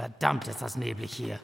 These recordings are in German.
Verdammt, ist das neblig hier.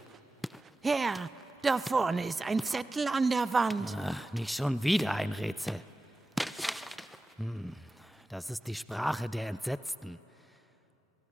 Herr, da vorne ist ein Zettel an der Wand. Ach, nicht schon wieder ein Rätsel. Hm, das ist die Sprache der Entsetzten.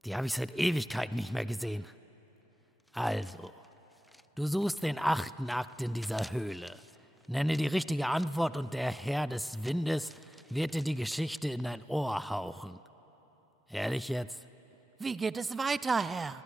Die habe ich seit Ewigkeiten nicht mehr gesehen. Also, du suchst den achten Akt in dieser Höhle. Nenne die richtige Antwort und der Herr des Windes wird dir die Geschichte in dein Ohr hauchen. Ehrlich jetzt? Wie geht es weiter, Herr?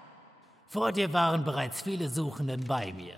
Vor dir waren bereits viele Suchenden bei mir.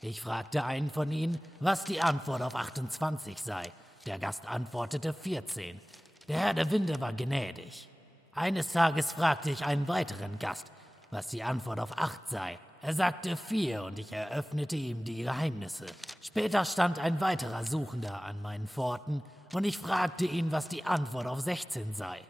Ich fragte einen von ihnen, was die Antwort auf 28 sei. Der Gast antwortete 14. Der Herr der Winde war gnädig. Eines Tages fragte ich einen weiteren Gast, was die Antwort auf 8 sei. Er sagte 4 und ich eröffnete ihm die Geheimnisse. Später stand ein weiterer Suchender an meinen Pforten und ich fragte ihn, was die Antwort auf 16 sei.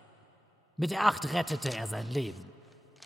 Mit der 8 rettete er sein Leben.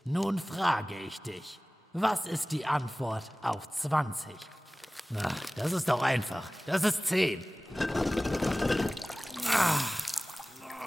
Nun frage ich dich, was ist die Antwort auf 20? Na, das ist doch einfach. Das ist 10. Ah,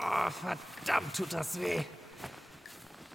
oh, verdammt tut das weh.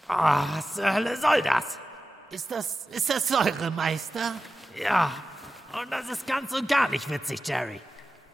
Oh, was zur Hölle soll das? Ist das, ist das Säure, Meister? Ja, und das ist ganz und gar nicht witzig, Jerry.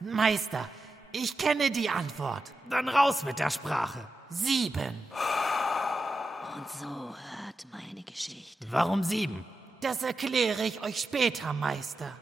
Meister, ich kenne die Antwort. Dann raus mit der Sprache. Sieben. Und so hört meine Geschichte. Warum sieben? Das erkläre ich euch später, Meister.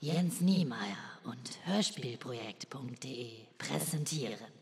Jens Niemeyer und Hörspielprojekt.de präsentieren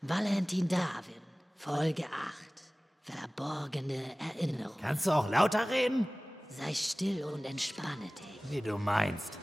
Valentin Darwin, Folge 8. Verborgene Erinnerung. Kannst du auch lauter reden? Sei still und entspanne dich. Wie du meinst.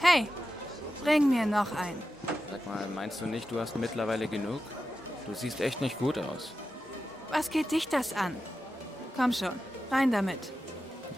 Hey, bring mir noch ein. Sag mal, meinst du nicht, du hast mittlerweile genug? Du siehst echt nicht gut aus. Was geht dich das an? Komm schon, rein damit.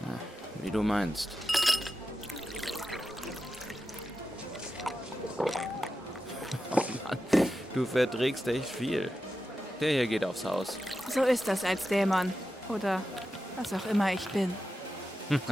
Na, wie du meinst. Oh Mann, du verträgst echt viel. Der hier geht aufs Haus. So ist das als Dämon. Oder was auch immer ich bin.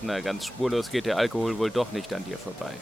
Na, ganz spurlos geht der Alkohol wohl doch nicht an dir vorbei.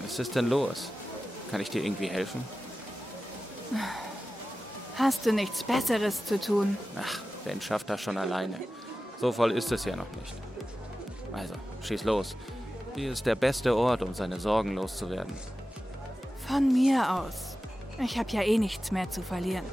Was ist denn los? Kann ich dir irgendwie helfen? Hast du nichts Besseres zu tun? Ach, Ben schafft das schon alleine. So voll ist es ja noch nicht. Also, schieß los. Hier ist der beste Ort, um seine Sorgen loszuwerden. Von mir aus. Ich habe ja eh nichts mehr zu verlieren.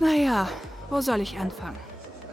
Naja, wo soll ich anfangen?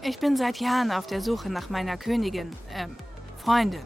Ich bin seit Jahren auf der Suche nach meiner Königin, ähm, Freundin.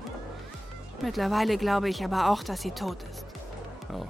Mittlerweile glaube ich aber auch, dass sie tot ist. Oh,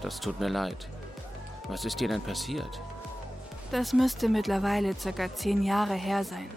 das tut mir leid. Was ist dir denn passiert? Das müsste mittlerweile circa zehn Jahre her sein.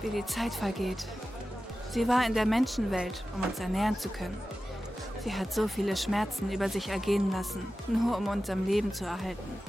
Wie die Zeit vergeht. Sie war in der Menschenwelt, um uns ernähren zu können. Sie hat so viele Schmerzen über sich ergehen lassen, nur um uns am Leben zu erhalten.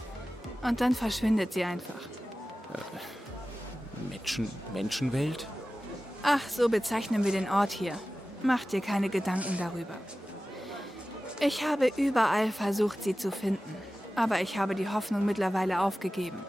Und dann verschwindet sie einfach. Äh, Menschen, Menschenwelt? Ach, so bezeichnen wir den Ort hier. Mach dir keine Gedanken darüber. Ich habe überall versucht, sie zu finden, aber ich habe die Hoffnung mittlerweile aufgegeben.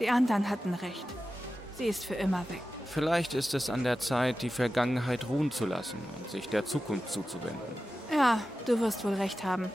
Die anderen hatten recht. Sie ist für immer weg. Vielleicht ist es an der Zeit, die Vergangenheit ruhen zu lassen und sich der Zukunft zuzuwenden. Ja, du wirst wohl recht haben.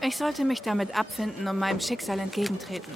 Ich sollte mich damit abfinden und meinem Schicksal entgegentreten.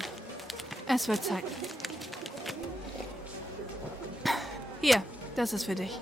Es wird Zeit. Hier, das ist für dich.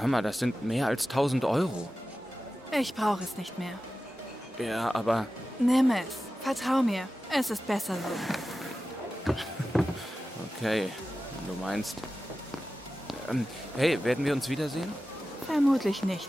Hör mal, das sind mehr als 1000 Euro. Ich brauche es nicht mehr. Ja, aber. Nimm es. Vertrau mir. Es ist besser so. okay, wenn du meinst. Ähm, hey, werden wir uns wiedersehen? Vermutlich nicht.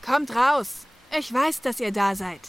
Kommt raus. Ich weiß, dass ihr da seid.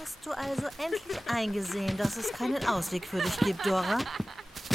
Hast du also endlich eingesehen, dass es keinen Ausweg für dich gibt, Dora?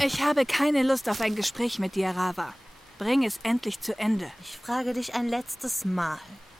Ich habe keine Lust auf ein Gespräch mit dir, Rava. Bring es endlich zu Ende. Ich frage dich ein letztes Mal.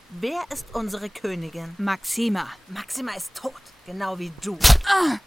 Wer ist unsere Königin? Maxima. Maxima ist tot, genau wie du. Ah.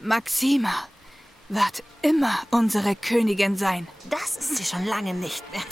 Maxima wird immer unsere Königin sein. Das ist sie schon lange nicht mehr.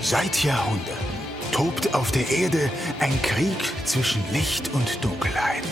Seit Jahrhunderten tobt auf der Erde ein Krieg zwischen Licht und Dunkelheit.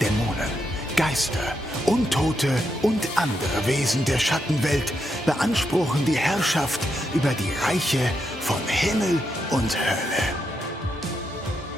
Dämonen, Geister, Untote und andere Wesen der Schattenwelt beanspruchen die Herrschaft über die Reiche von Himmel und Hölle.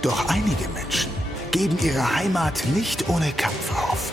Doch einige Menschen geben ihre Heimat nicht ohne Kampf auf.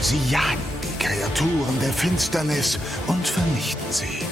Sie jagen die Kreaturen der Finsternis und vernichten sie.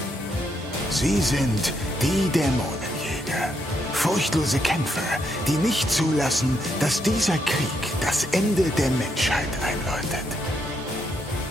Sie sind die Dämonenjäger. Furchtlose Kämpfer, die nicht zulassen, dass dieser Krieg das Ende der Menschheit einläutet.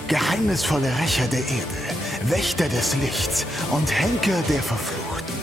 Geheimnisvolle Rächer der Erde, Wächter des Lichts und Henker der Verfluchten.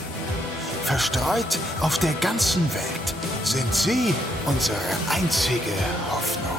Verstreut auf der ganzen Welt sind sie unsere einzige Hoffnung.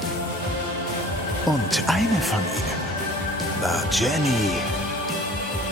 Und eine von ihnen war Jenny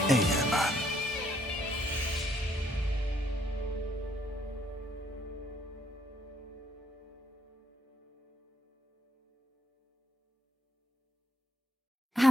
Engelmann.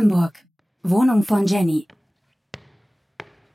Hamburg. Wohnung von Jenny.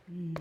Ein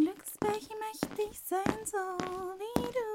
Glückspärchen möchte ich sein, so wie du.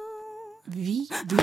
Wie du?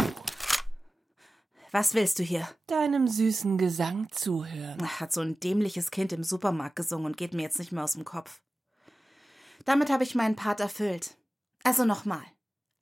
Was willst du hier? Deinem süßen Gesang zuhören. Hat so ein dämliches Kind im Supermarkt gesungen und geht mir jetzt nicht mehr aus dem Kopf. Damit habe ich meinen Part erfüllt. Also nochmal.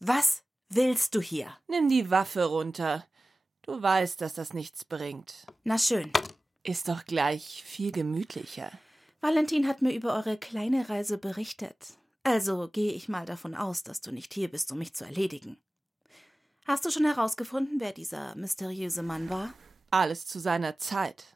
Was willst du hier? Nimm die Waffe runter. Du weißt, dass das nichts bringt. Na schön. Ist doch gleich viel gemütlicher. Valentin hat mir über eure kleine Reise berichtet. Also gehe ich mal davon aus, dass du nicht hier bist, um mich zu erledigen. Hast du schon herausgefunden, wer dieser mysteriöse Mann war? Alles zu seiner Zeit.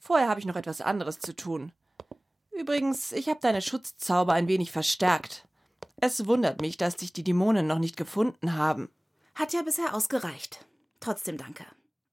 Vorher habe ich noch etwas anderes zu tun. Übrigens, ich habe deine Schutzzauber ein wenig verstärkt. Es wundert mich, dass dich die Dämonen noch nicht gefunden haben. Hat ja bisher ausgereicht. Trotzdem danke.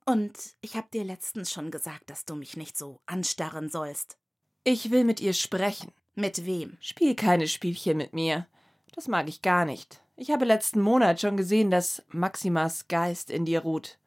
Und ich habe dir letztens schon gesagt, dass du mich nicht so anstarren sollst. Ich will mit ihr sprechen. Mit wem? Spiel keine Spielchen mit mir. Das mag ich gar nicht. Ich habe letzten Monat schon gesehen, dass Maximas Geist in dir ruht.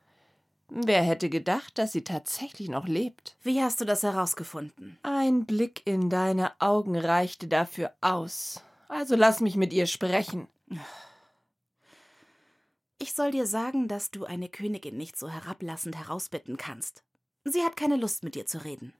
Wer hätte gedacht, dass sie tatsächlich noch lebt? Wie hast du das herausgefunden? Ein Blick in deine Augen reichte dafür aus. Also lass mich mit ihr sprechen. Ich soll dir sagen, dass du eine Königin nicht so herablassend herausbitten kannst. Sie hat keine Lust, mit dir zu reden.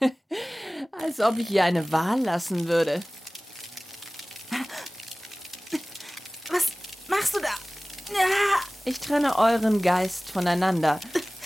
Als ob ich ihr eine Wahl lassen würde. Was machst du da? Ja. Ich trenne euren Geist voneinander,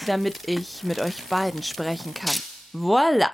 damit ich mit euch beiden sprechen kann. Voila!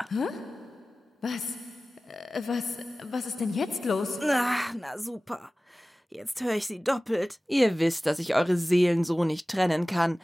Was? Äh, was, was ist denn jetzt los? Na, na super. Jetzt höre ich sie doppelt. Ihr wisst, dass ich eure Seelen so nicht trennen kann.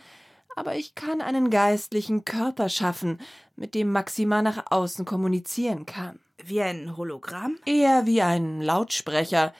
Aber ich kann einen geistlichen Körper schaffen, mit dem Maxima nach außen kommunizieren kann. Wie ein Hologramm? Eher wie ein Lautsprecher.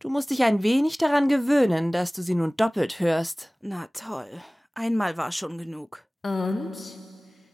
Du musst dich ein wenig daran gewöhnen, dass du sie nun doppelt hörst. Na toll. Einmal war schon genug. Und?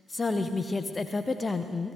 Soll ich mich jetzt etwa bedanken?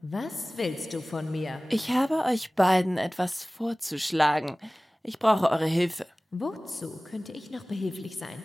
Was willst du von mir? Ich habe euch beiden etwas vorzuschlagen. Ich brauche eure Hilfe. Wozu könnte ich noch behilflich sein?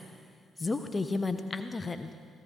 Such dir jemand anderen.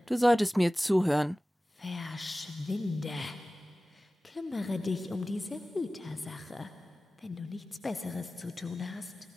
Du solltest mir zuhören. Verschwinde. Kümmere dich um diese Hütersache, wenn du nichts Besseres zu tun hast.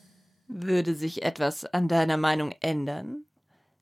Würde sich etwas an deiner Meinung ändern?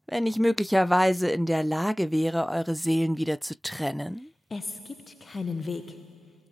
Wenn ich möglicherweise in der Lage wäre, eure Seelen wieder zu trennen? Es gibt keinen Weg.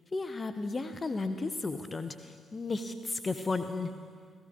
Wir haben jahrelang gesucht und nichts gefunden.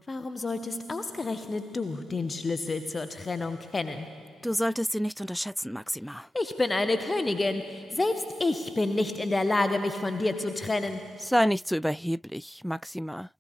Warum solltest ausgerechnet du den Schlüssel zur Trennung kennen? Du solltest sie nicht unterschätzen, Maxima. Ich bin eine Königin. Selbst ich bin nicht in der Lage, mich von dir zu trennen. Sei nicht so überheblich, Maxima.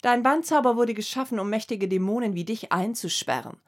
Dein Bandzauber wurde geschaffen, um mächtige Dämonen wie dich einzusperren.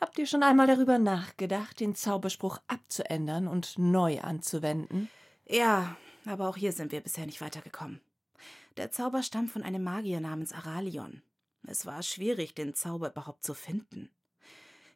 Habt ihr schon einmal darüber nachgedacht, den Zauberspruch abzuändern und neu anzuwenden? Ja, aber auch hier sind wir bisher nicht weitergekommen. Der Zauber stammt von einem Magier namens Aralion. Es war schwierig, den Zauber überhaupt zu finden.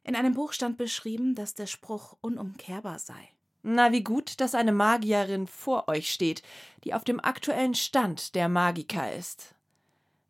In einem Buch stand beschrieben, dass der Spruch unumkehrbar sei. Na, wie gut, dass eine Magierin vor euch steht, die auf dem aktuellen Stand der Magiker ist.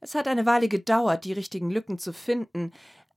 Es hat eine Weile gedauert, die richtigen Lücken zu finden,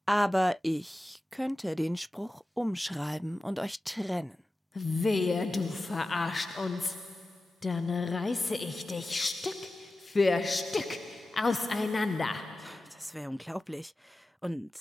aber ich könnte den Spruch umschreiben und euch trennen. Wehe, du verarscht uns. Dann reiße ich dich Stück für Stück auseinander. Das wäre unglaublich. Und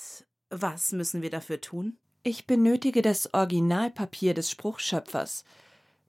was müssen wir dafür tun? Ich benötige das Originalpapier des Spruchschöpfers.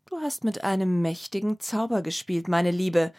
Du hast mit einem mächtigen Zauber gespielt, meine Liebe.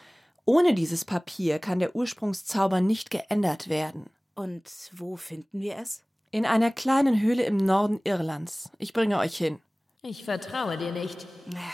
Ohne dieses Papier kann der Ursprungszauber nicht geändert werden. Und wo finden wir es? In einer kleinen Höhle im Norden Irlands. Ich bringe euch hin. Ich vertraue dir nicht.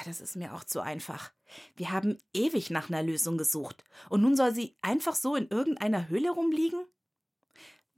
Das ist mir auch zu einfach. Wir haben ewig nach einer Lösung gesucht. Und nun soll sie einfach so in irgendeiner Höhle rumliegen?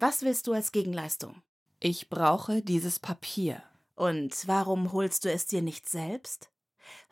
Was willst du als Gegenleistung? Ich brauche dieses Papier. Und warum holst du es dir nicht selbst?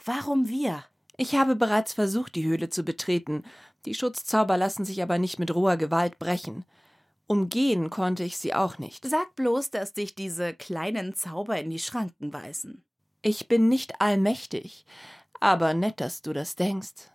Warum wir? Ich habe bereits versucht, die Höhle zu betreten. Die Schutzzauber lassen sich aber nicht mit roher Gewalt brechen. Umgehen konnte ich sie auch nicht. Sag bloß, dass dich diese kleinen Zauber in die Schranken weisen. Ich bin nicht allmächtig, aber nett, dass du das denkst.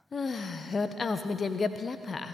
Hört auf mit dem Geplapper.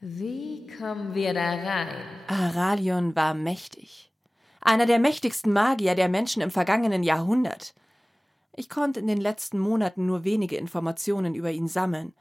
Wie kommen wir da rein? Aralion war mächtig. Einer der mächtigsten Magier der Menschen im vergangenen Jahrhundert. Ich konnte in den letzten Monaten nur wenige Informationen über ihn sammeln.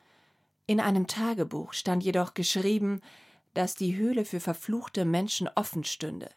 In einem Tagebuch stand jedoch geschrieben, dass die Höhle für verfluchte Menschen offen stünde.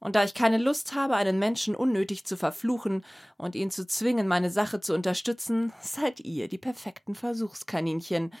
Und da ich keine Lust habe, einen Menschen unnötig zu verfluchen und ihn zu zwingen, meine Sache zu unterstützen, seid ihr die perfekten Versuchskaninchen.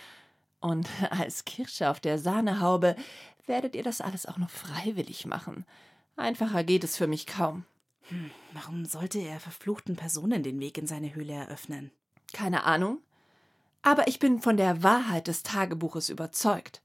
Und als Kirsche auf der Sahnehaube werdet ihr das alles auch noch freiwillig machen. Einfacher geht es für mich kaum. Hm, warum sollte er verfluchten Personen den Weg in seine Höhle eröffnen? Keine Ahnung. Aber ich bin von der Wahrheit des Tagebuches überzeugt.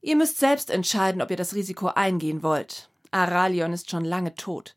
Ihr müsst selbst entscheiden, ob ihr das Risiko eingehen wollt. Aralion ist schon lange tot.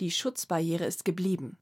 Die Schutzbarriere ist geblieben,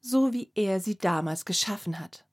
so wie er sie damals geschaffen hat.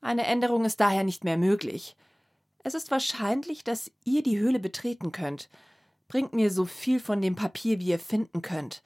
Eine Änderung ist daher nicht mehr möglich. Es ist wahrscheinlich, dass ihr die Höhle betreten könnt. Bringt mir so viel von dem Papier, wie ihr finden könnt.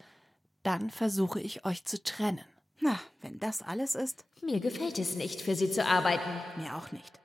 Dann versuche ich euch zu trennen. Na, wenn das alles ist. Mir gefällt es nicht, für sie zu arbeiten. Mir auch nicht.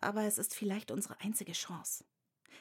Aber es ist vielleicht unsere einzige Chance.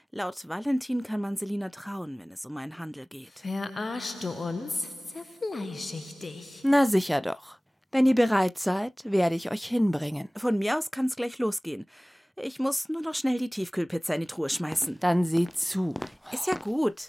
Laut Valentin kann man Selina trauen, wenn es um einen Handel geht. Verarschst du uns, zerfleisch ich dich. Na sicher doch. Wenn ihr bereit seid, werde ich euch hinbringen. Von mir aus kann's gleich losgehen. Ich muss nur noch schnell die Tiefkühlpizza in die Truhe schmeißen. Dann seht zu. Ist ja gut.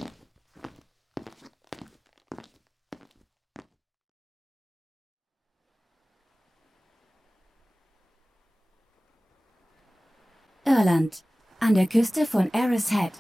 Irland, an der Küste von Eris Head.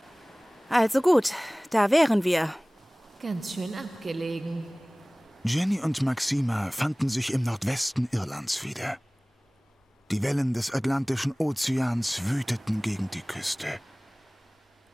Also gut, da wären wir. Ganz schön abgelegen. Jenny und Maxima fanden sich im Nordwesten Irlands wieder. Die Wellen des Atlantischen Ozeans wüteten gegen die Küste.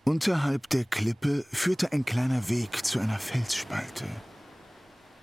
Unterhalb der Klippe führte ein kleiner Weg zu einer Felsspalte.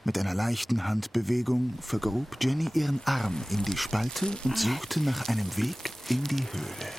Mit einer leichten Handbewegung vergrub Jenny ihren Arm in die Spalte und suchte nach einem Weg in die Höhle.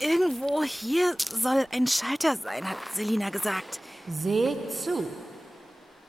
Irgendwo hier soll ein Schalter sein, hat Selina gesagt. Seh zu.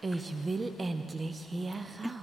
Ich will endlich hier raus.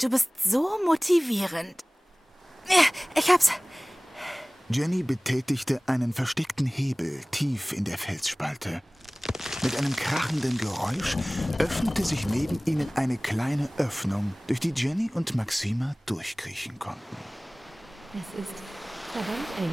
Du bist so motivierend. Ja, Ich hab's. Jenny betätigte einen versteckten Hebel tief in der Felsspalte. Mit einem krachenden Geräusch öffnete sich neben ihnen eine kleine Öffnung, durch die Jenny und Maxima durchkriechen konnten. Es ist verdammt eng.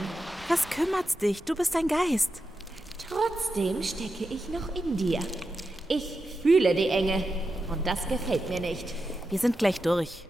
Was kümmert's dich? Du bist ein Geist. Trotzdem stecke ich noch in dir. Ich fühle die Enge. Und das gefällt mir nicht. Wir sind gleich durch.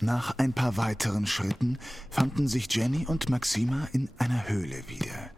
Nach ein paar weiteren Schritten fanden sich Jenny und Maxima in einer Höhle wieder.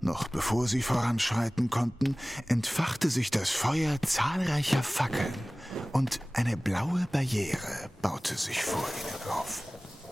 Noch bevor sie voranschreiten konnten, entfachte sich das Feuer zahlreicher Fackeln und eine blaue Barriere baute sich vor ihnen auf.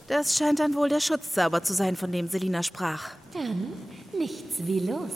Das scheint dann wohl der Schutzzauber zu sein, von dem Selina sprach. Dann nichts wie los.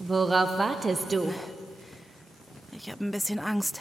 Worauf wartest du? Ich habe ein bisschen Angst.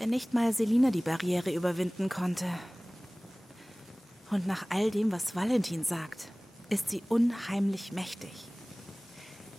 Wenn nicht mal Selina die Barriere überwinden konnte. Und nach all dem, was Valentin sagt, ist sie unheimlich mächtig.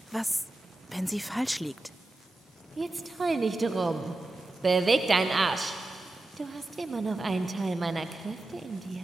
Was, wenn sie falsch liegt? Jetzt heul nicht rum. Beweg deinen Arsch. Du hast immer noch einen Teil meiner Kräfte in dir.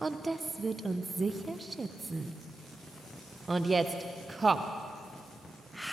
Und das wird uns sicher schützen. Und jetzt komm.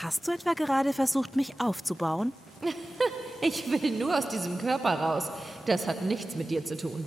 Hast du etwa gerade versucht, mich aufzubauen? Ich will nur aus diesem Körper raus. Das hat nichts mit dir zu tun.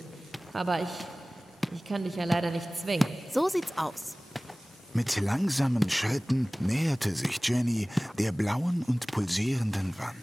Aber ich. Ich kann dich ja leider nicht zwingen. So sieht's aus. Mit langsamen Schritten näherte sich Jenny der blauen und pulsierenden Wand.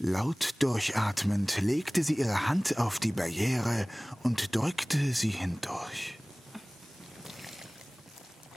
Laut durchatmend legte sie ihre Hand auf die Barriere und drückte sie hindurch.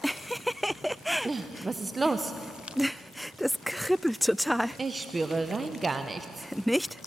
Was ist los? Das kribbelt total. Ich spüre rein gar nichts. Nicht?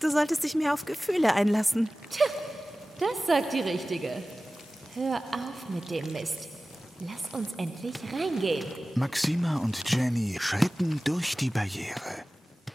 Du solltest dich mehr auf Gefühle einlassen. Das sagt die Richtige. Hör auf mit dem Mist. Lass uns endlich reingehen. Maxima und Jenny schritten durch die Barriere.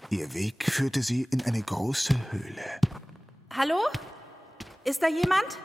Ihr Weg führte sie in eine große Höhle. Hallo? Ist da jemand?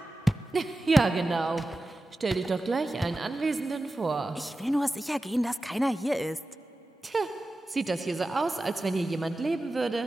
Ja, genau. Stell dich doch gleich einen Anwesenden vor. Ich will nur sicher gehen, dass keiner hier ist. Tja, sieht das hier so aus, als wenn hier jemand leben würde?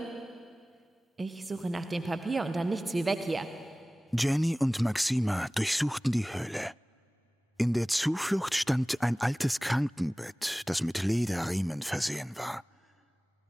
Ich suche nach dem Papier und dann nichts wie weg hier. Jenny und Maxima durchsuchten die Höhle. In der Zuflucht stand ein altes Krankenbett, das mit Lederriemen versehen war.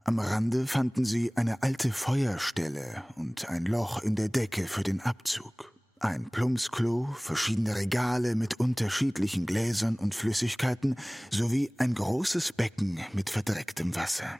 Am Rande fanden sie eine alte Feuerstelle und ein Loch in der Decke für den Abzug. Ein Plumpsklo, verschiedene Regale mit unterschiedlichen Gläsern und Flüssigkeiten sowie ein großes Becken mit verdrecktem Wasser.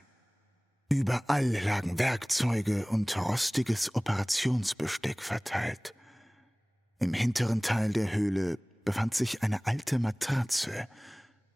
Überall lagen Werkzeuge und rostiges Operationsbesteck verteilt. Im hinteren Teil der Höhle befand sich eine alte Matratze.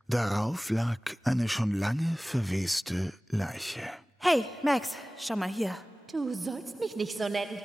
Darauf lag eine schon lange verweste Leiche. Hey, Max, schau mal hier. Du sollst mich nicht so nennen.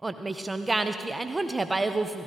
Und mich schon gar nicht wie ein Hund herbeirufen.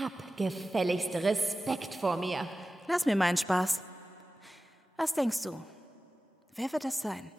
Hab gefälligst Respekt vor mir. Lass mir meinen Spaß. Was denkst du? Wer wird das sein?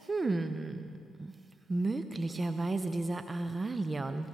Möglicherweise dieser Aralion.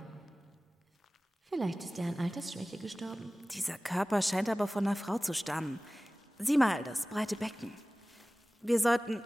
Vielleicht ist er an Altersschwäche gestorben. Dieser Körper scheint aber von einer Frau zu stammen. Sieh mal, das breite Becken. Wir sollten.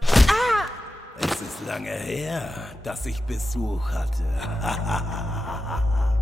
Es ist lange her, dass ich Besuch hatte.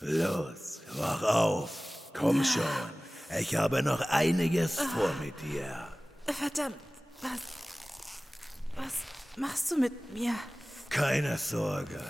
Los, wach auf. Komm schon. Ich habe noch einiges vor mit dir. Verdammt, was. Was machst du mit mir? Keine Sorge.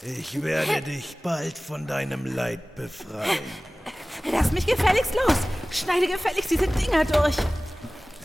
Ich werde dich bald von deinem Leid befreien. Lass mich gefälligst los! Schneide gefälligst diese Dinger durch!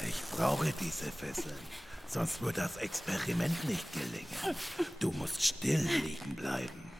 Ich brauche diese Fesseln. Sonst wird das Experiment nicht gelingen. Du musst still liegen bleiben.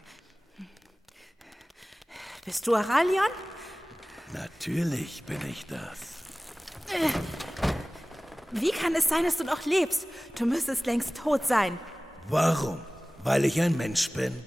Bist du Aralion? Natürlich bin ich das. Wie kann es sein, dass du noch lebst? Du müsstest längst tot sein. Warum? Weil ich ein Mensch bin?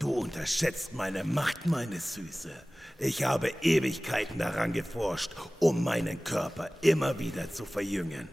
Du unterschätzt meine Macht, meine Süße. Ich habe Ewigkeiten daran geforscht, um meinen Körper immer wieder zu verjüngen.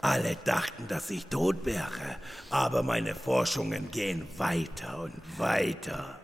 Alle dachten, dass ich tot wäre, aber meine Forschungen gehen weiter und weiter.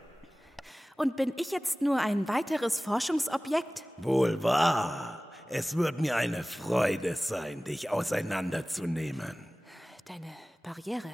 Und bin ich jetzt nur ein weiteres Forschungsobjekt? Wohl wahr. Es wird mir eine Freude sein, dich auseinanderzunehmen. Deine Barriere.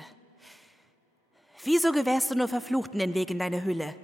Wieso gewährst du nur Verfluchten den Weg in deine Hülle?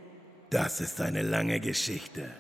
Das ist eine lange Geschichte.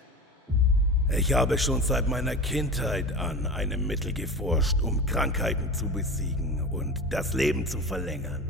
Ich habe schon seit meiner Kindheit an einem Mittel geforscht, um Krankheiten zu besiegen und das Leben zu verlängern.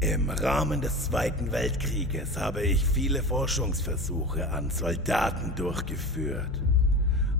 Im Rahmen des Zweiten Weltkrieges habe ich viele Forschungsversuche an Soldaten durchgeführt.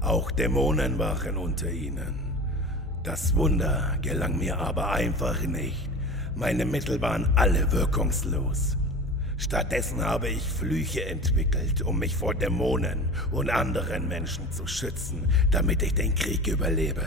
Auch Dämonen waren unter ihnen. Das Wunder gelang mir aber einfach nicht. Meine Mittel waren alle wirkungslos. Stattdessen habe ich Flüche entwickelt, um mich vor Dämonen und anderen Menschen zu schützen, damit ich den Krieg überlebe.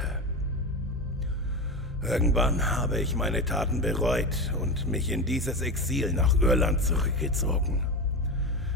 Irgendwann habe ich meine Taten bereut und mich in dieses Exil nach Irland zurückgezogen.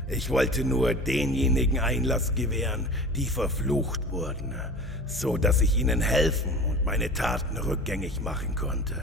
Ich wollte nur denjenigen Einlass gewähren, die verflucht wurden, so dass ich ihnen helfen und meine Taten rückgängig machen konnte.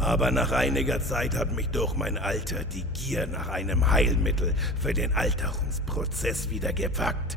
Aber nach einiger Zeit hat mich durch mein Alter die Gier nach einem Heilmittel für den Alterungsprozess wieder gepackt.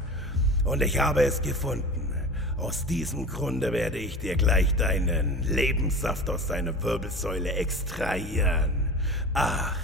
Und ich habe es gefunden. Aus diesem Grunde werde ich dir gleich deinen Lebenssaft aus deiner Wirbelsäule extrahieren. Ach,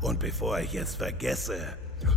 und bevor ich es vergesse,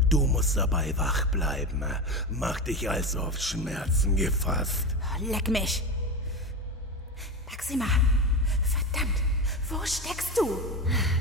Du musst dabei wach bleiben. Mach dich also auf Schmerzen gefasst. Leck mich. Maxima, verdammt, wo steckst du?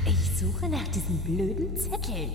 Ich suche nach diesen blöden Zetteln.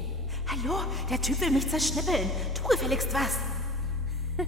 Hallo, der Typ will mich zerschnippeln. Tu gefälligst was.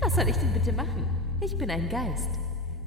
Was soll ich denn bitte machen? Ich bin ein Geist.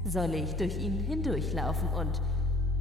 Soll ich durch ihn hindurchlaufen und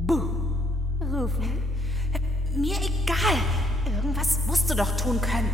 Buh rufen? Mir egal. Irgendwas musst du doch tun können.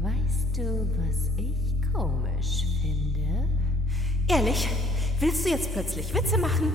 Weißt du, was ich komisch finde? Ehrlich, willst du jetzt plötzlich Witze machen?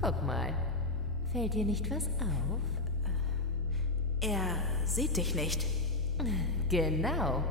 Guck mal. Fällt dir nicht was auf? Er sieht dich nicht. Genau.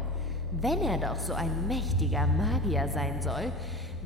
Wenn er doch so ein mächtiger Magier sein soll,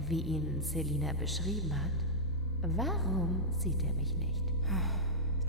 wie ihn Selina beschrieben hat, warum sieht er mich nicht?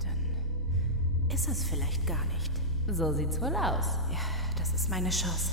Dann ist es vielleicht gar nicht. So sieht's wohl aus. Ja, das ist meine Chance.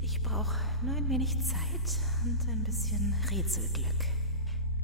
Ich brauche nur ein wenig Zeit und ein bisschen Rätselglück.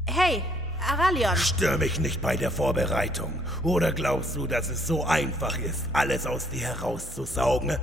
Hey, Aralion! Stör mich nicht bei der Vorbereitung. Oder glaubst du, dass es so einfach ist, alles aus dir herauszusaugen?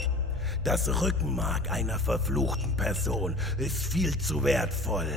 Das Rückenmark einer verfluchten Person ist viel zu wertvoll.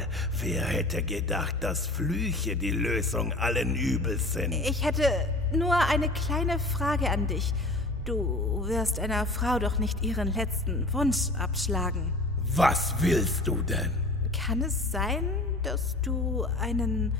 Wer hätte gedacht, dass Flüche die Lösung allen Übels sind? Ich hätte nur eine kleine Frage an dich. Du wirst einer Frau doch nicht ihren letzten Wunsch abschlagen. Was willst du denn? Kann es sein, dass du einen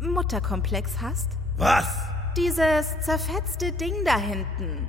Mutterkomplex hast? Was? Dieses zerfetzte Ding da hinten.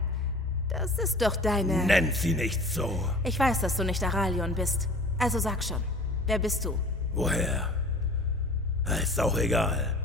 Das ist doch deine. Nenn sie nicht so. Ich weiß, dass du nicht Aralion bist. Also sag schon, wer bist du? Woher? Ist auch egal.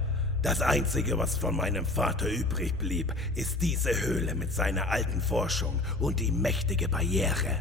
Das Einzige, was von meinem Vater übrig blieb, ist diese Höhle mit seiner alten Forschung und die mächtige Barriere.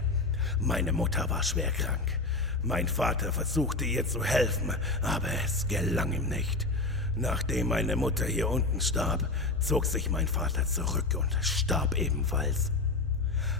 Meine Mutter war schwer krank. Mein Vater versuchte ihr zu helfen, aber es gelang ihm nicht. Nachdem meine Mutter hier unten starb, zog sich mein Vater zurück und starb ebenfalls.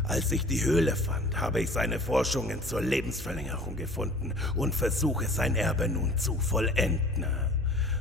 Als ich die Höhle fand, habe ich seine Forschungen zur Lebensverlängerung gefunden und versuche sein Erbe nun zu vollenden.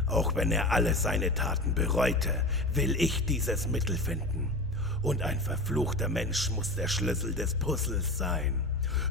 Auch wenn er alle seine Taten bereute, will ich dieses Mittel finden. Und ein verfluchter Mensch muss der Schlüssel des Puzzles sein.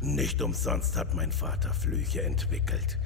Nicht umsonst hat mein Vater Flüche entwickelt.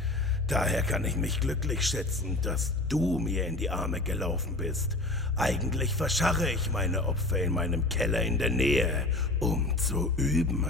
Daher kann ich mich glücklich schätzen, dass du mir in die Arme gelaufen bist. Eigentlich verscharre ich meine Opfer in meinem Keller in der Nähe, um zu üben.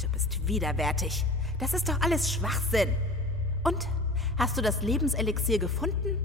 Du bist widerwärtig. Das ist doch alles Schwachsinn. Und? Hast du das Lebenselixier gefunden?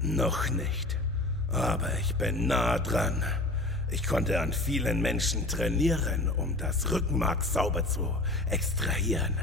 Noch nicht. Aber ich bin nah dran. Ich konnte an vielen Menschen trainieren, um das Rückenmark sauber zu extrahieren.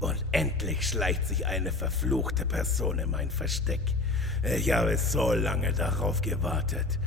Und endlich schleicht sich eine verfluchte Person in mein Versteck. Ich habe so lange darauf gewartet.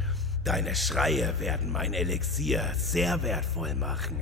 Deine Schreie werden mein Elixier sehr wertvoll machen.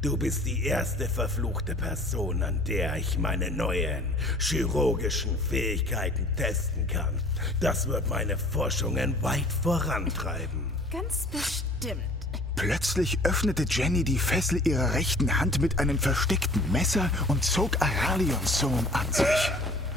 Du bist die erste verfluchte Person, an der ich meine neuen chirurgischen Fähigkeiten testen kann. Das wird meine Forschungen weit vorantreiben. Ganz bestimmt. Plötzlich öffnete Jenny die Fessel ihrer rechten Hand mit einem versteckten Messer und zog Aralions Sohn an sich.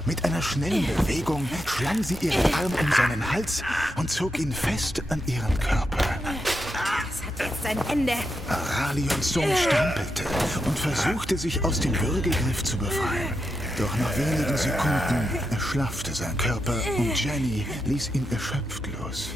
Mit einer schnellen Bewegung schlang sie ihren Arm um seinen Hals und zog ihn fest an ihren Körper. Das hat jetzt ein Ende. Aralions Sohn stampelte und versuchte, sich aus dem Würgegriff zu befreien. Doch nach wenigen Sekunden erschlaffte sein Körper und Jenny ließ ihn erschöpft los.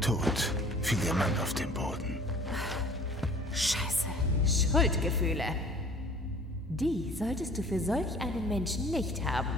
Tot fiel der Mann auf den Boden. Schuldgefühle. Die solltest du für solch einen Menschen nicht haben.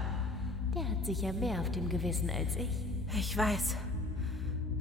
Der hat sicher mehr auf dem Gewissen als ich. Ich weiß.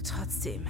Trotzdem.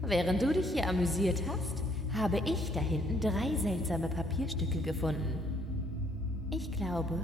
Während du dich hier amüsiert hast, habe ich da hinten drei seltsame Papierstücke gefunden. Ich glaube,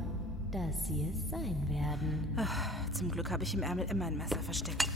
dass sie es sein werden. Ach, zum Glück habe ich im Ärmel immer ein Messer versteckt.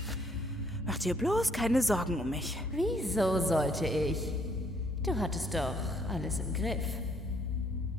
Mach dir bloß keine Sorgen um mich. Wieso sollte ich? Du hattest doch alles im Griff.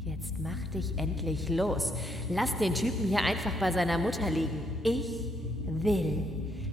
Jetzt mach dich endlich los. Lass den Typen hier einfach bei seiner Mutter liegen. Ich will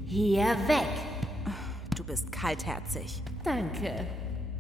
hier weg. Du bist kaltherzig. Danke.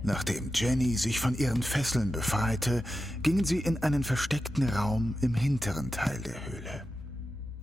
Nachdem Jenny sich von ihren Fesseln befreite, gingen sie in einen versteckten Raum im hinteren Teil der Höhle.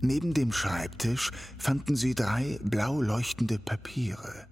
Neben dem Schreibtisch fanden sie drei blau leuchtende Papiere.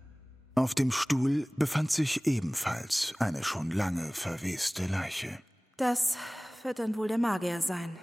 Auf dem Stuhl befand sich ebenfalls eine schon lange verweste Leiche. Das wird dann wohl der Magier sein.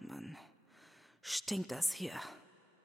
Mann, stinkt das hier.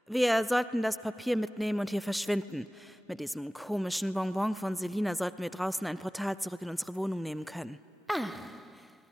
Wir sollten das Papier mitnehmen und hier verschwinden. Mit diesem komischen Bonbon von Selina sollten wir draußen ein Portal zurück in unsere Wohnung nehmen können.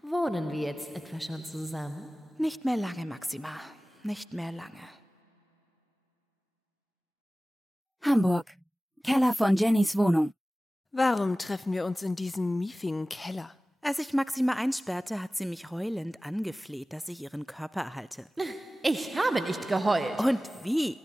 Wohnen wir jetzt etwa schon zusammen? Nicht mehr lange, Maxima. Nicht mehr lange. Hamburg. Keller von Jennys Wohnung. Warum treffen wir uns in diesem miefigen Keller? Als ich Maxima einsperrte, hat sie mich heulend angefleht, dass ich ihren Körper erhalte. Ich habe nicht geheult. Und wie?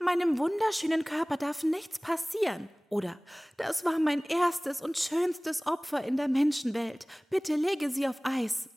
Meinem wunderschönen Körper darf nichts passieren. Oder das war mein erstes und schönstes Opfer in der Menschenwelt. Bitte lege sie auf Eis.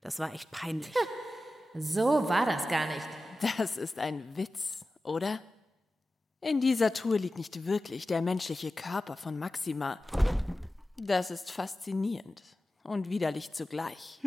Das war echt peinlich. So war das gar nicht. Das ist ein Witz, oder? In dieser Truhe liegt nicht wirklich der menschliche Körper von Maxima. Das ist faszinierend und widerlich zugleich.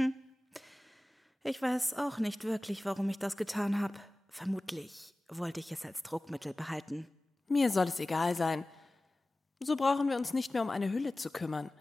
Ich weiß auch nicht wirklich, warum ich das getan habe. Vermutlich wollte ich es als Druckmittel behalten. Mir soll es egal sein. So brauchen wir uns nicht mehr um eine Hülle zu kümmern.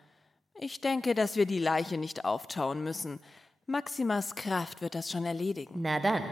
Ich denke, dass wir die Leiche nicht auftauen müssen. Maximas Kraft wird das schon erledigen. Na dann,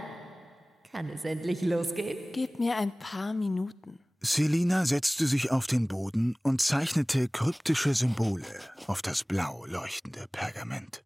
kann es endlich losgehen? Gib mir ein paar Minuten. Selina setzte sich auf den Boden und zeichnete kryptische Symbole auf das blau leuchtende Pergament.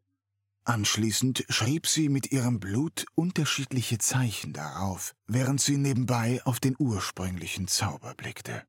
Anschließend schrieb sie mit ihrem Blut unterschiedliche Zeichen darauf, während sie nebenbei auf den ursprünglichen Zauber blickte.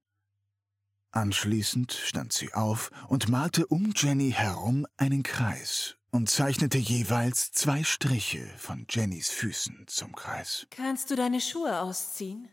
Anschließend stand sie auf und malte um Jenny herum einen Kreis und zeichnete jeweils zwei Striche von Jennys Füßen zum Kreis. Kannst du deine Schuhe ausziehen?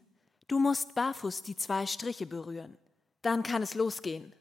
Du musst barfuß die zwei Striche berühren. Dann kann es losgehen.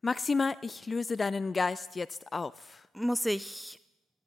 Maxima, ich löse deinen Geist jetzt auf. Muss ich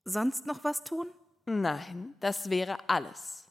sonst noch was tun? Nein, das wäre alles.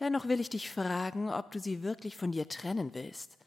Dennoch will ich dich fragen, ob du sie wirklich von dir trennen willst.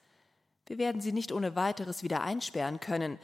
Wir werden sie nicht ohne weiteres wieder einsperren können.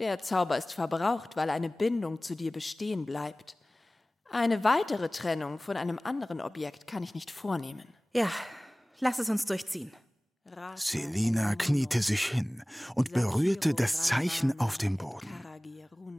Der Zauber ist verbraucht, weil eine Bindung zu dir bestehen bleibt. Eine weitere Trennung von einem anderen Objekt kann ich nicht vornehmen. Ja, lass es uns durchziehen. Selina kniete sich hin und berührte das Zeichen auf dem Boden.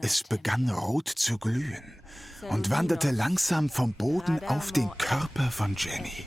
Es begann rot zu glühen und wanderte langsam vom Boden auf den Körper von Jenny.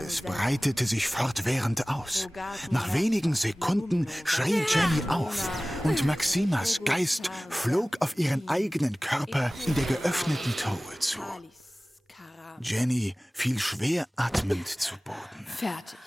Es breitete sich fortwährend aus. Nach wenigen Sekunden schrie Jenny auf und Maximas Geist flog auf ihren eigenen Körper in der geöffneten Truhe zu. Jenny fiel schwer atmend zu Boden. Fertig.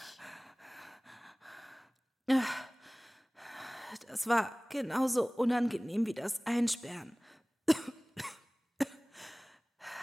Das war genauso unangenehm wie das Einsperren.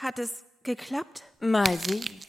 Hat es geklappt? Mal sehen.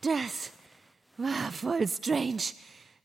Das war voll strange.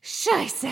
Scheiße.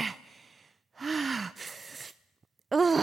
Oh,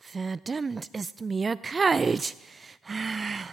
verdammt, ist mir kalt.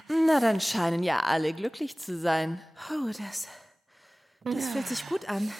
Na, dann scheinen ja alle glücklich zu sein. Oh, das. Das fühlt sich gut an.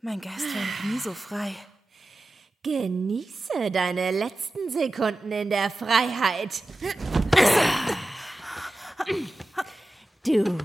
Mein Geist war noch nie so frei. Genieße deine letzten Sekunden in der Freiheit. Du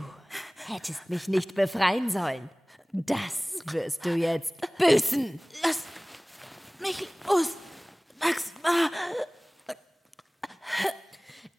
hättest mich nicht befreien sollen. Das wirst du jetzt büßen. Lass mich los, Max.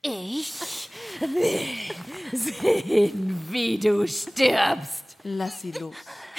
Ich will sehen, wie du stirbst. Lass sie los.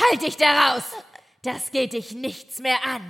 Halt dich da raus! Das geht dich nichts mehr an.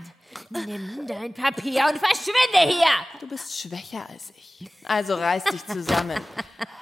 Nimm dein Papier und verschwinde hier! Du bist schwächer als ich. Also reiß dich zusammen.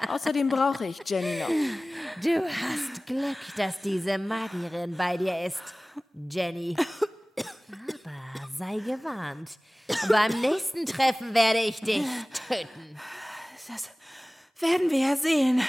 Außerdem brauche ich Jenny noch. Du hast Glück, dass diese Magierin bei dir ist, Jenny. Aber sei gewarnt. Beim nächsten Treffen werde ich dich töten. Das werden wir ja sehen.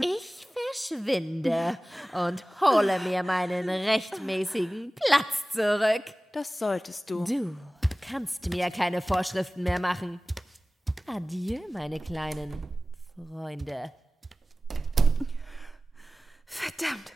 Ich verschwinde und hole mir meinen rechtmäßigen Platz zurück. Das solltest du. Du kannst mir keine Vorschriften mehr machen. Adieu, meine kleinen Freunde. Verdammt!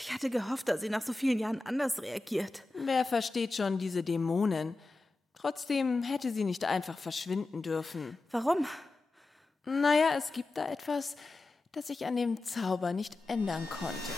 Ich hatte gehofft, dass sie nach so vielen Jahren anders reagiert. Wer versteht schon diese Dämonen? Trotzdem hätte sie nicht einfach verschwinden dürfen. Warum? Naja, es gibt da etwas, das ich an dem Zauber nicht ändern konnte.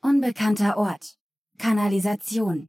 Unbekannter Ort. Kanalisation.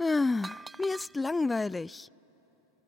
Ah, mir ist langweilig.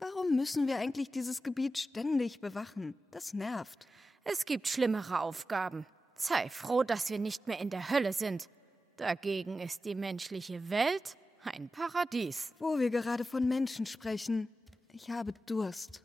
Warum müssen wir eigentlich dieses Gebiet ständig bewachen? Das nervt. Es gibt schlimmere Aufgaben. Sei froh, dass wir nicht mehr in der Hölle sind. Dagegen ist die menschliche Welt ein Paradies. Wo wir gerade von Menschen sprechen. Ich habe Durst.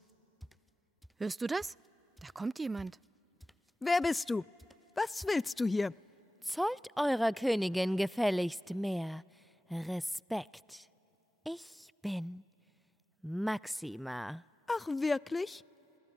Hörst du das? Da kommt jemand. Wer bist du? Was willst du hier? Zollt eurer Königin gefälligst mehr Respekt. Ich bin Maxima. Ach, wirklich?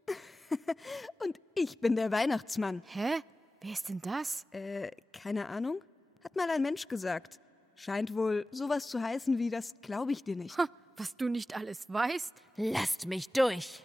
Und ich bin der Weihnachtsmann. Hä? Wer ist denn das? Äh, keine Ahnung. Hat mal ein Mensch gesagt. Scheint wohl sowas zu heißen wie das glaube ich dir nicht. Ha, was du nicht alles weißt? Lasst mich durch.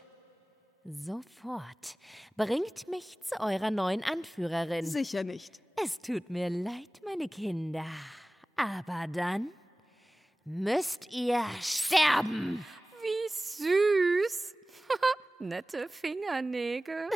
Sofort. Bringt mich zu eurer neuen Anführerin. Sicher nicht. Es tut mir leid, meine Kinder. Aber dann müsst ihr sterben. Süß. Nette Fingernägel.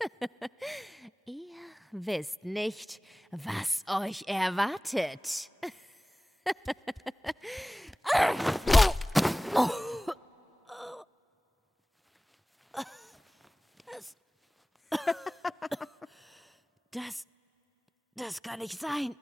ihr wisst nicht, was euch erwartet. Das. Das. Das kann nicht sein.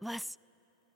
Was.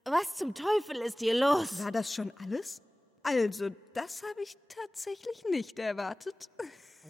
Was zum Teufel ist hier los? War das schon alles? Also, das habe ich tatsächlich nicht erwartet.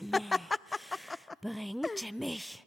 Bringt mich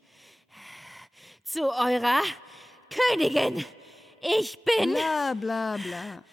zu eurer Königin. Ich bin. Bla bla bla.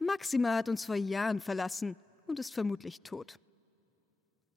Maxima hat uns vor Jahren verlassen und ist vermutlich tot.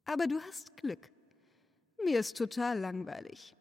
Aber du hast Glück. Mir ist total langweilig.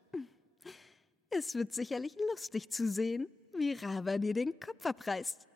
Es wird sicherlich lustig zu sehen, wie Rava dir den Kopf abreißt.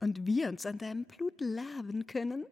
Und wir uns an deinem Blut laben können.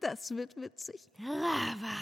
Das wird witzig. Rava,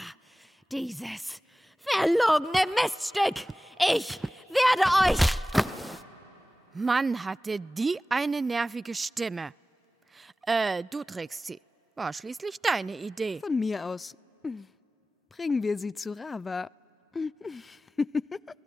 dieses verlogene Miststück! Ich werde euch. Mann, hatte die eine nervige Stimme. Äh, du trägst sie. War schließlich deine Idee. Von mir aus. Bringen wir sie zu Rava.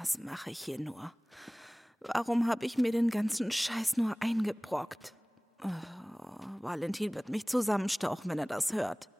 was mache ich hier nur? Warum habe ich mir den ganzen Scheiß nur eingebrockt? Oh, Valentin wird mich zusammenstauchen, wenn er das hört.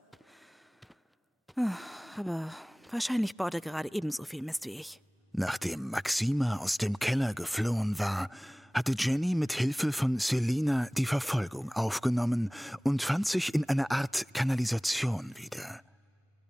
Aber wahrscheinlich baut er gerade ebenso viel Mist wie ich. Nachdem Maxima aus dem Keller geflohen war, hatte Jenny mit Hilfe von Selina die Verfolgung aufgenommen und fand sich in einer Art Kanalisation wieder.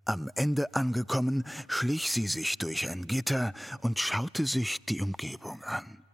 Am Ende angekommen, schlich sie sich durch ein Gitter und schaute sich die Umgebung an.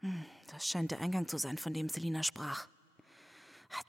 Hm, das scheint der Eingang zu sein, von dem Selina sprach.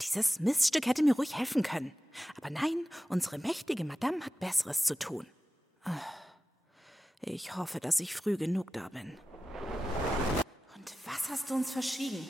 Dieses Miststück hätte mir ruhig helfen können. Aber nein, unsere mächtige Madame hat Besseres zu tun. Ah, ich hoffe, dass ich früh genug da bin. Und was hast du uns verschwiegen?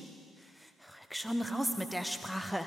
Rück schon raus mit der Sprache.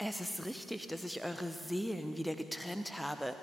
Es ist richtig, dass ich eure Seelen wieder getrennt habe.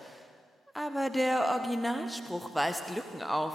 Aber der Originalspruch weist Lücken auf,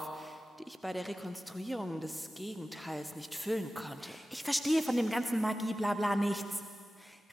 die ich bei der Rekonstruierung des Gegenteils nicht füllen konnte. Ich verstehe von dem ganzen Magie-Blabla nichts.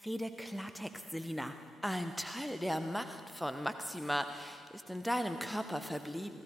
Rede Klartext, Selina. Ein Teil der Macht von Maxima ist in deinem Körper verblieben.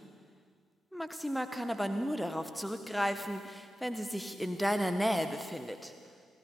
Maxima kann aber nur darauf zurückgreifen, wenn sie sich in deiner Nähe befindet.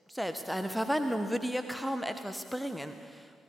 Selbst eine Verwandlung würde ihr kaum etwas bringen.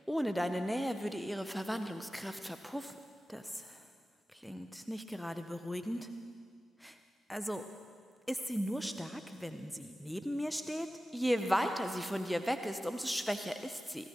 Ohne deine Nähe würde ihre Verwandlungskraft verpuffen. Das klingt nicht gerade beruhigend. Also, ist sie nur stark, wenn sie neben mir steht? Je weiter sie von dir weg ist, umso schwächer ist sie.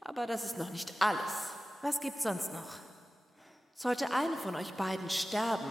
Aber das ist noch nicht alles. Was gibt's sonst noch? Sollte eine von euch beiden sterben,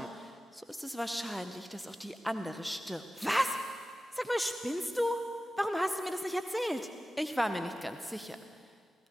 so ist es wahrscheinlich, dass auch die andere stirbt. Was? Sag mal, spinnst du? Warum hast du mir das nicht erzählt? Ich war mir nicht ganz sicher.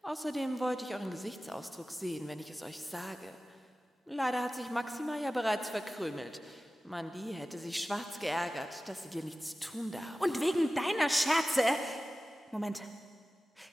Außerdem wollte ich euren Gesichtsausdruck sehen, wenn ich es euch sage. Leider hat sich Maxima ja bereits verkrümelt. Mandy hätte sich schwarz geärgert, dass sie dir nichts tun darf. Und wegen deiner Scherze. Moment.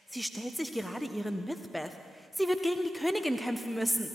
Sie stellt sich gerade ihren Mythbeth. Sie wird gegen die Königin kämpfen müssen.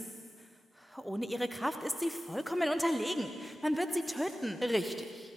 Ohne ihre Kraft ist sie vollkommen unterlegen. Man wird sie töten. Richtig.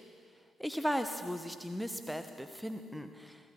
Ich weiß, wo sich die Missbeth befinden.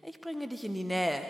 Ich bringe dich in die Nähe.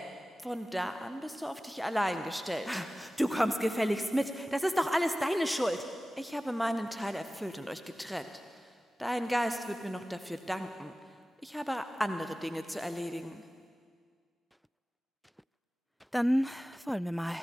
Von da an bist du auf dich allein gestellt. Du kommst gefälligst mit. Das ist doch alles deine Schuld. Ich habe meinen Teil erfüllt und euch getrennt. Dein Geist wird mir noch dafür danken. Ich habe andere Dinge zu erledigen. Dann wollen wir mal.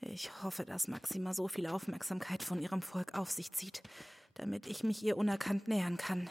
Ich hoffe, dass Maxima so viel Aufmerksamkeit von ihrem Volk auf sich zieht, damit ich mich ihr unerkannt nähern kann.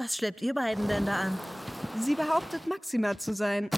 Was schleppt ihr beiden denn da an? Sie behauptet, Maxima zu sein.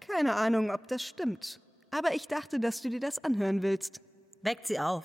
Keine Ahnung, ob das stimmt. Aber ich dachte, dass du dir das anhören willst. Weckt sie auf.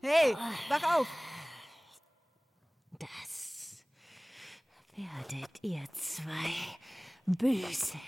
Hey, wach auf! Das werdet ihr zwei büßen.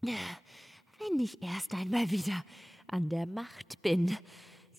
Wenn ich erst einmal wieder an der Macht bin,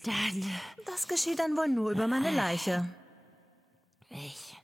dann. Das geschieht dann wohl nur über meine Leiche. Ich.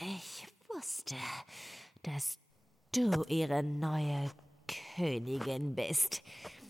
Ich wusste, dass du ihre neue Königin bist.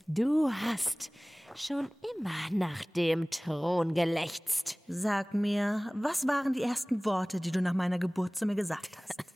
Du hast schon immer nach dem Thron gelächzt. Sag mir, was waren die ersten Worte, die du nach meiner Geburt zu mir gesagt hast?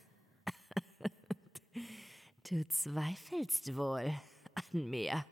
Du zweifelst wohl an mir.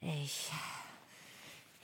Ich.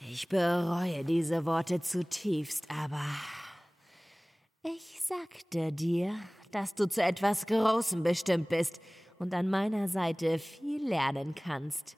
Ich bereue diese Worte zutiefst, aber ich sagte dir, dass du zu etwas Großem bestimmt bist und an meiner Seite viel lernen kannst.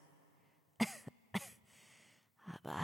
aber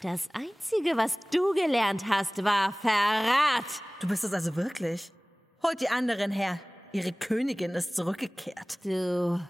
das Einzige, was du gelernt hast, war Verrat. Du bist es also wirklich? Holt die anderen her. Ihre Königin ist zurückgekehrt. Du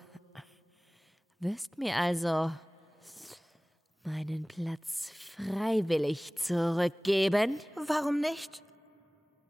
wirst mir also meinen Platz freiwillig zurückgeben? Warum nicht?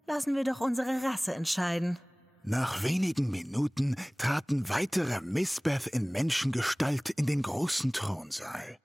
Lassen wir doch unsere Rasse entscheiden. Nach wenigen Minuten traten weitere Misbeth in Menschengestalt in den großen Thronsaal.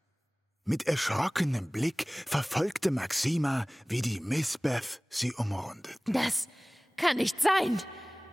Mit erschrockenem Blick verfolgte Maxima, wie die Misbeth sie umrundeten. Das kann nicht sein.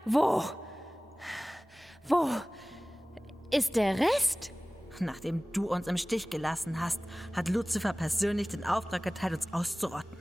Wo? Wo ist der Rest? Nachdem du uns im Stich gelassen hast, hat Lucifer persönlich den Auftrag erteilt, uns auszurotten.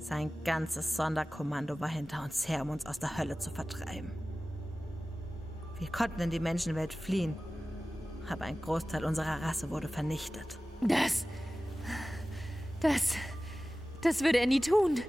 Sein ganzes Sonderkommando war hinter uns her, um uns aus der Hölle zu vertreiben. Wir konnten in die Menschenwelt fliehen, aber ein Großteil unserer Rasse wurde vernichtet. Das. Das. Das würde er nie tun.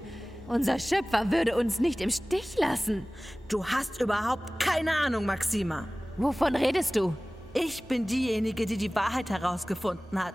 Unser Schöpfer würde uns nicht im Stich lassen. Du hast überhaupt keine Ahnung, Maxima. Wovon redest du? Ich bin diejenige, die die Wahrheit herausgefunden hat.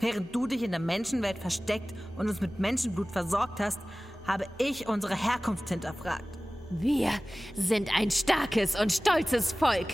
Während du dich in der Menschenwelt versteckt und uns mit Menschenblut versorgt hast, habe ich unsere Herkunft hinterfragt. Wir sind ein starkes und stolzes Volk.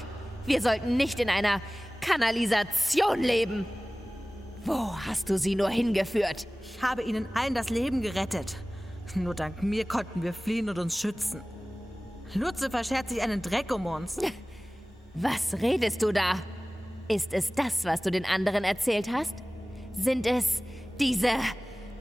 Wir sollten nicht in einer Kanalisation leben. Wo hast du sie nur hingeführt? Ich habe ihnen allen das Leben gerettet. Nur dank mir konnten wir fliehen und uns schützen. Lucifer schert sich einen Dreck um uns. Was redest du da? Ist es das, was du den anderen erzählt hast? Sind es diese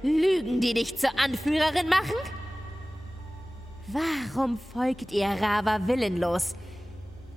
Lügen, die dich zur Anführerin machen? Warum folgt ihr Rava willenlos?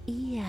Ihr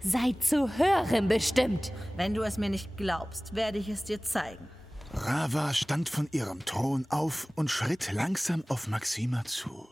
seid zu Höherem bestimmt. Wenn du es mir nicht glaubst, werde ich es dir zeigen. Rava stand von ihrem Thron auf und schritt langsam auf Maxima zu.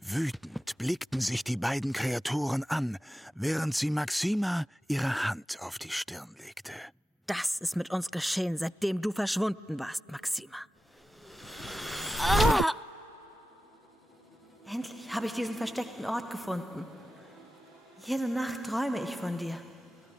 Wütend blickten sich die beiden Kreaturen an, während sie Maxima ihre Hand auf die Stirn legte. Das ist mit uns geschehen, seitdem du verschwunden warst, Maxima. Ah! Endlich habe ich diesen versteckten Ort gefunden. Jede Nacht träume ich von dir.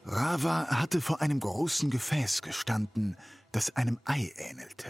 Rava hatte vor einem großen Gefäß gestanden, das einem Ei ähnelte.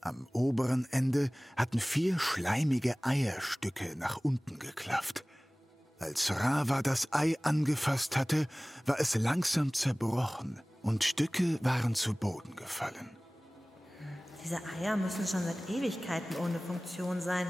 Am oberen Ende hatten vier schleimige Eierstücke nach unten geklafft. Als Rava das Ei angefasst hatte, war es langsam zerbrochen und Stücke waren zu Boden gefallen. Diese Eier müssen schon seit Ewigkeiten ohne Funktion sein.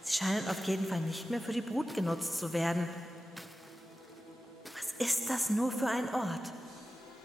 Sie scheinen auf jeden Fall nicht mehr für die Brut genutzt zu werden. Was ist das nur für ein Ort?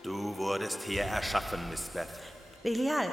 Du wurdest hier erschaffen, Miss Beth. Belial,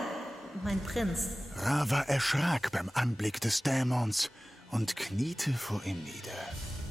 mein Prinz. Rava erschrak beim Anblick des Dämons und kniete vor ihm nieder.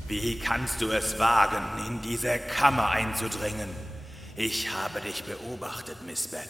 Wie kannst du es wagen, in diese Kammer einzudringen? Ich habe dich beobachtet, Miss Beth.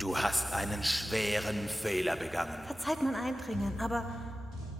Du hast einen schweren Fehler begangen. Verzeiht mein Eindringen, aber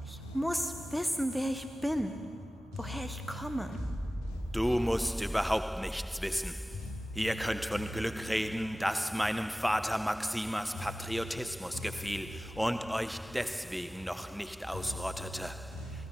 ich muss wissen, wer ich bin, woher ich komme. Du musst überhaupt nichts wissen. Ihr könnt von Glück reden, dass meinem Vater Maximas Patriotismus gefiel und euch deswegen noch nicht ausrottete.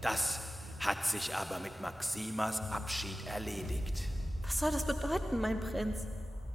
Das hat sich aber mit Maximas Abschied erledigt. Was soll das bedeuten, mein Prinz?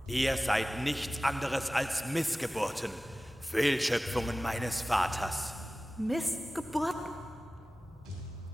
Ihr seid nichts anderes als Missgeburten, Fehlschöpfungen meines Vaters. Missgeburten?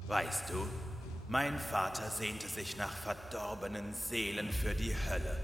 Weißt du, mein Vater sehnte sich nach verdorbenen Seelen für die Hölle.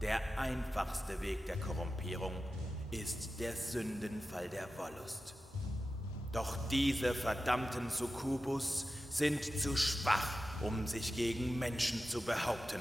Der einfachste Weg der Korrumpierung ist der Sündenfall der Wollust. Doch diese verdammten Succubus sind zu schwach, um sich gegen Menschen zu behaupten.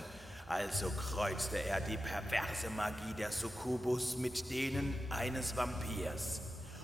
Also kreuzte er die perverse Magie der Succubus mit denen eines Vampirs.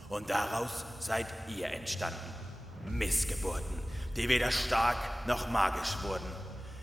Und daraus seid ihr entstanden. Missgeburten, die weder stark noch magisch wurden.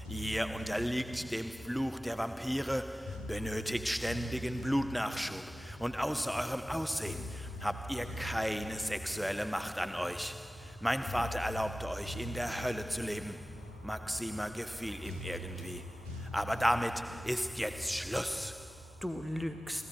Ihr unterliegt dem Fluch der Vampire, benötigt ständigen Blutnachschub und außer eurem Aussehen habt ihr keine sexuelle Macht an euch. Mein Vater erlaubte euch, in der Hölle zu leben. Maxima gefiel ihm irgendwie. Aber damit ist jetzt Schluss. Du lügst.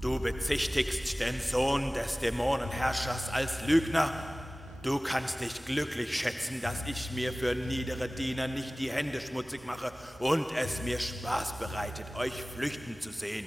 Du bezichtigst den Sohn des Dämonenherrschers als Lügner. Du kannst dich glücklich schätzen, dass ich mir für niedere Diener nicht die Hände schmutzig mache und es mir Spaß bereitet, euch flüchten zu sehen.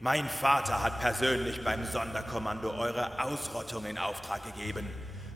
Mein Vater hat persönlich beim Sonderkommando eure Ausrottung in Auftrag gegeben.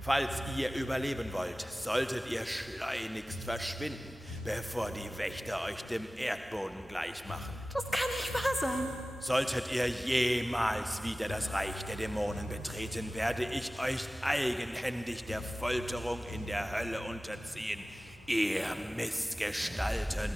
Falls ihr überleben wollt, solltet ihr schleunigst verschwinden, bevor die Wächter euch dem Erdboden gleich machen. Das kann nicht wahr sein. Solltet ihr jemals wieder das Reich der Dämonen betreten, werde ich euch eigenhändig der Folterung in der Hölle unterziehen, ihr Missgestalten.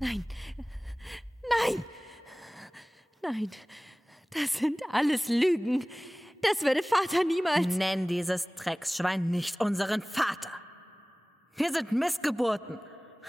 Nein, nein, nein, das sind alles Lügen. Das würde Vater niemals. Nenn dieses Drecksschwein nicht unseren Vater. Wir sind Missgeburten.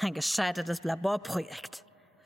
Ein gescheitertes Laborprojekt.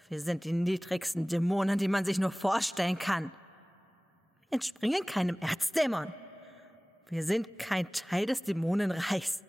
Wir sind die niedrigsten Dämonen, die man sich nur vorstellen kann. Wir entspringen keinem Erzdämon. Wir sind kein Teil des Dämonenreichs.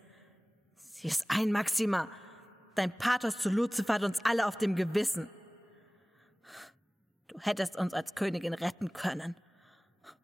Sie ist ein, Maxima. Dein Pathos zu Lucifer hat uns alle auf dem Gewissen. Du hättest uns als Königin retten können.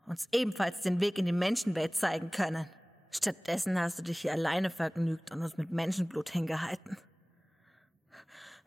Uns ebenfalls den Weg in die Menschenwelt zeigen können. Stattdessen hast du dich hier alleine vergnügt und uns mit Menschenblut hingehalten.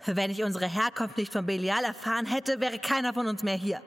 Wenn ich unsere Herkunft nicht von Belial erfahren hätte, wäre keiner von uns mehr hier.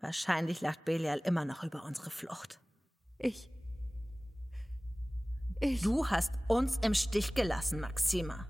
Wahrscheinlich lacht Belial immer noch über unsere Flucht. Ich. Ich. Du hast uns im Stich gelassen, Maxima.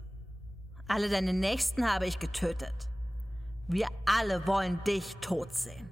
Alle deine Nächsten habe ich getötet. Wir alle wollen dich tot sehen.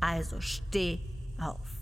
Also steh auf.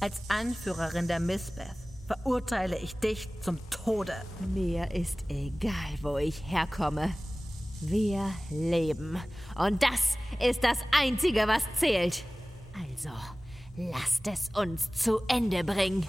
Als Anführerin der Misbeth verurteile ich dich zum Tode. Mir ist egal, wo ich herkomme. Wir leben. Und das ist das Einzige, was zählt. Also, lasst es uns zu Ende bringen.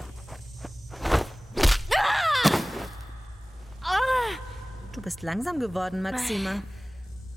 Du bist langsam geworden, Maxima.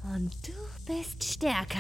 Und du bist stärker.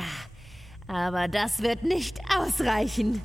Aber das wird nicht ausreichen.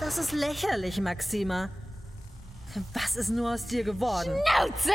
Das ist lächerlich, Maxima. Was ist nur aus dir geworden? Schnauze!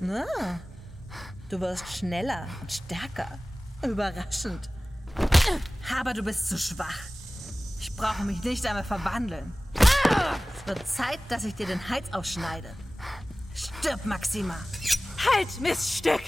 Na, du wirst schneller und stärker. Überraschend. Aber du bist zu schwach. Ich brauche mich nicht einmal verwandeln. Es wird Zeit, dass ich dir den Hals ausschneide. Stirb, Maxima. Halt, Miststück!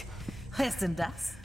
Wer ist denn das?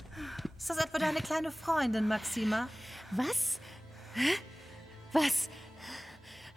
Ist das etwa deine kleine Freundin, Maxima? Was? Was?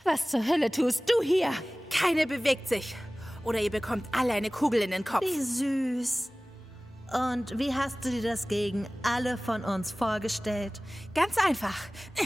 Was zur Hölle tust du hier? Keine bewegt sich. Oder ihr bekommt alle eine Kugel in den Kopf. Wie süß. Und wie hast du dir das gegen alle von uns vorgestellt? Ganz einfach.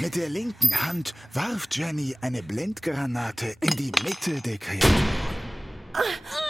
Mit der linken Hand warf Jenny eine Blendgranate in die Mitte der Kreatur.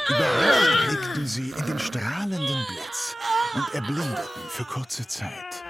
Überrascht blickten sie in den strahlenden Blitz und erblindeten für kurze Zeit.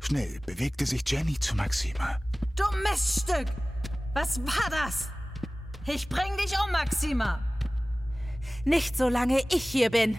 Schnell bewegte sich Jenny zu Maxima. Du Miststück! Was war das? Ich bring dich um, Maxima! Nicht solange ich hier bin.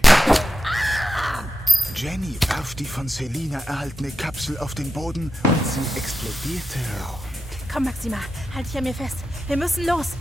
Jenny warf die von Selina erhaltene Kapsel auf den Boden und sie explodierte rauchend. Komm, Maxima, halt dich an mir fest. Wir müssen los.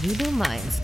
Wie du meinst.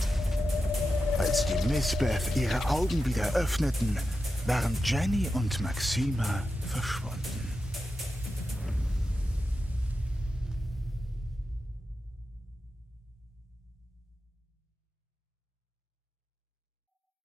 Als die Missbeth ihre Augen wieder öffneten, waren Jenny und Maxima verschwunden.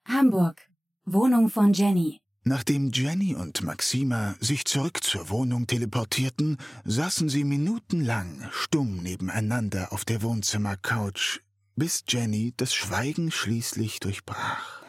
Hamburg. Wohnung von Jenny. Nachdem Jenny und Maxima sich zurück zur Wohnung teleportierten, saßen sie minutenlang stumm nebeneinander auf der Wohnzimmercouch, bis Jenny das Schweigen schließlich durchbrach.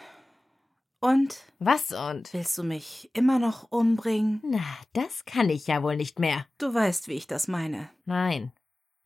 Und? Was und? Willst du mich immer noch umbringen? Na, das kann ich ja wohl nicht mehr. Du weißt, wie ich das meine. Nein,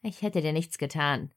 ich hätte dir nichts getan.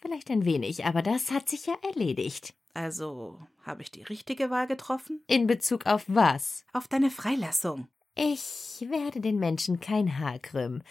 Vielleicht ein wenig, aber das hat sich ja erledigt. Also, habe ich die richtige Wahl getroffen? In Bezug auf was? Auf deine Freilassung. Ich werde den Menschen kein Haar krümmen.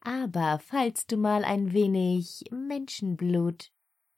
Aber falls du mal ein wenig Menschenblut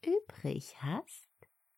übrig hast,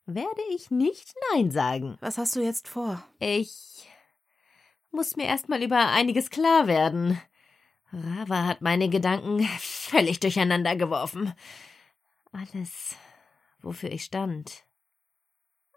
werde ich nicht Nein sagen. Was hast du jetzt vor? Ich muss mir erst mal über einiges klar werden. Rava hat meine Gedanken völlig durcheinander geworfen. Alles, wofür ich stand,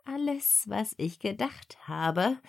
alles, was ich gedacht habe,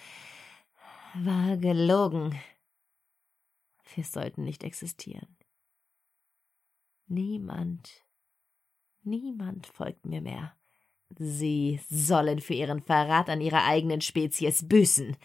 war gelogen. Wir sollten nicht existieren. Niemand, niemand folgt mir mehr. Sie sollen für ihren Verrat an ihrer eigenen Spezies büßen.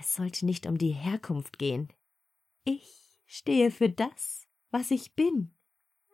Es sollte nicht um die Herkunft gehen. Ich stehe für das, was ich bin.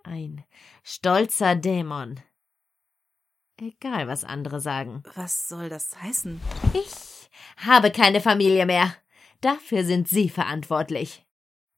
Ein stolzer Dämon, Egal, was andere sagen. Was soll das heißen? Ich habe keine Familie mehr. Dafür sind Sie verantwortlich.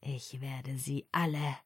Ich werde Sie alle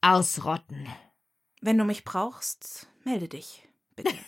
ausrotten. Wenn du mich brauchst, melde dich, bitte.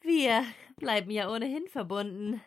Wir bleiben ja ohnehin verbunden.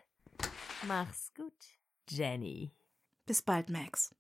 Mach's gut, Jenny. Bis bald, Max.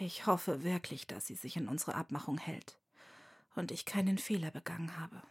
Ich hoffe wirklich, dass sie sich an unsere Abmachung hält und ich keinen Fehler begangen habe.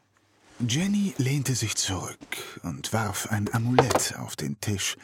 Jenny lehnte sich zurück und warf ein Amulett auf den Tisch,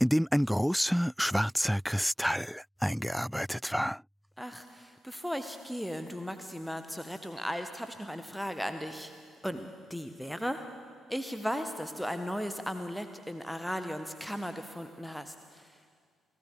in dem ein großer schwarzer Kristall eingearbeitet war. Ach, bevor ich gehe und du Maxima zur Rettung eilst, habe ich noch eine Frage an dich. Und die wäre? Ich weiß, dass du ein neues Amulett in Aralions Kammer gefunden hast.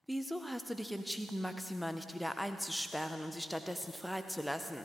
Wieso hast du dich entschieden, Maxima nicht wieder einzusperren und sie stattdessen freizulassen?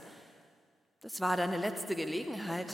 Das war deine letzte Gelegenheit.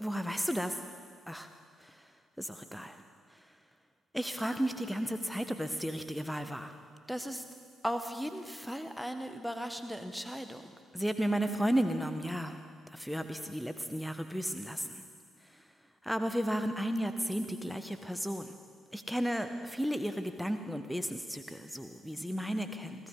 Woher weißt du das? Ach, ist auch egal. Ich frage mich die ganze Zeit, ob es die richtige Wahl war. Das ist auf jeden Fall eine überraschende Entscheidung. Sie hat mir meine Freundin genommen, ja. Dafür habe ich sie die letzten Jahre büßen lassen. Aber wir waren ein Jahrzehnt die gleiche Person. Ich kenne viele ihrer Gedanken und Wesenszüge, so wie sie meine kennt.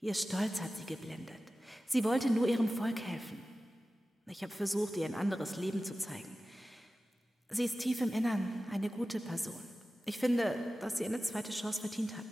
Ihr Stolz hat sie geblendet. Sie wollte nur ihrem Volk helfen. Ich habe versucht, ihr ein anderes Leben zu zeigen. Sie ist tief im Innern eine gute Person. Ich finde, dass sie eine zweite Chance verdient hat.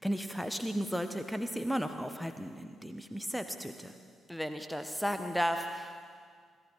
Wenn ich falsch liegen sollte, kann ich sie immer noch aufhalten, indem ich mich selbst töte. Wenn ich das sagen darf,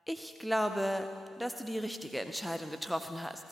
ich glaube, dass du die richtige Entscheidung getroffen hast.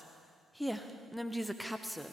Hier, nimm diese Kapsel.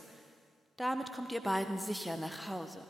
Damit kommt ihr beiden sicher nach Hause.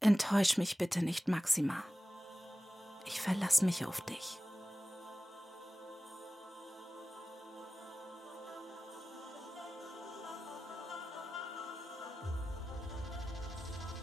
Enttäusch mich bitte nicht, Maxima. Ich verlasse mich auf dich.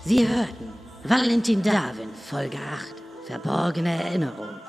Sie hörten Valentin Darwin, Folge 8, Verborgene Erinnerung.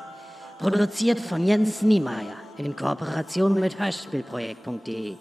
Produziert von Jens Niemeyer in Kooperation mit Hörspielprojekt.de,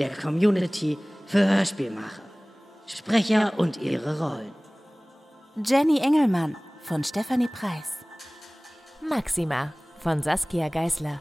der Community für Hörspielmacher. Sprecher und ihre Rollen. Jenny Engelmann von Stefanie Preis. Maxima von Saskia Geisler.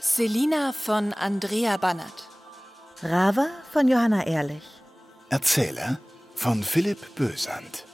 Selina von Andrea Bannert. Rava von Johanna Ehrlich. Erzähler von Philipp Bösand.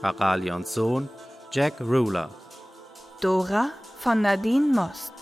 Aralions Sohn Jack Ruler. Dora von Nadine Most.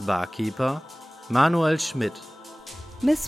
Barkeeper Manuel Schmidt.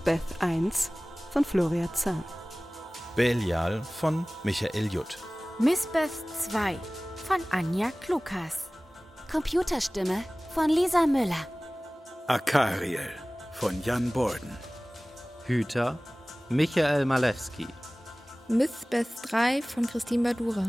Beth 1 von Floria Zahn. Belial von Michael Jutt. Beth 2 von Anja Klukas. Computerstimme von Lisa Müller. Akariel von Jan Borden. Hüter Michael Malewski. Mythbeth 3 von Christine Badura.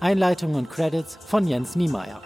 Einleitung und Credits von Jens Niemeyer.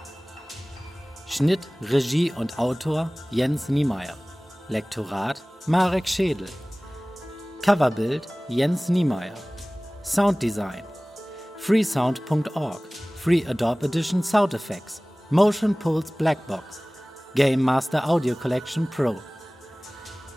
Schnitt, Regie und Autor Jens Niemeyer. Lektorat Marek Schädel. Coverbild Jens Niemeyer. Sounddesign freesound.org. Free Adobe Edition Sound Effects. Motion Pulse Blackbox. Game Master Audio Collection Pro.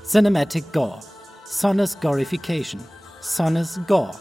Cinematic Gore. Sonus Gorification. Sonus Gore.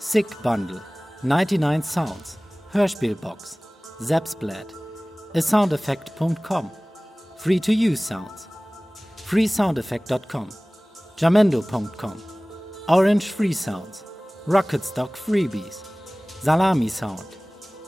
Sick Bundle. 99 Sounds. Hörspielbox. Zapsplat. asoundeffect.com. Free to use sounds. freesoundeffect.com. jamendo.com. Orange Free Sounds. Rocket Stock Freebies. Salami Sound.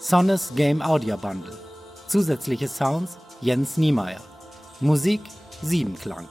Sonus Game Audio Bundle. Zusätzliche Sounds Jens Niemeyer. Musik Siebenklang.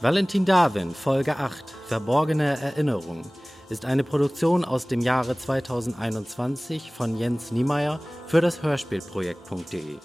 Valentin Darwin, Folge 8, Verborgene Erinnerungen, ist eine Produktion aus dem Jahre 2021 von Jens Niemeyer für das Hörspielprojekt.de.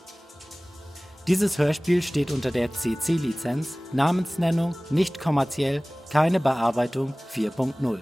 Dieses Hörspiel steht unter der CC-Lizenz, Namensnennung nicht kommerziell, keine Bearbeitung 4.0.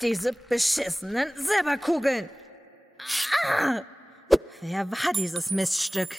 diese beschissenen Silberkugeln. Ah, wer war dieses Miststück?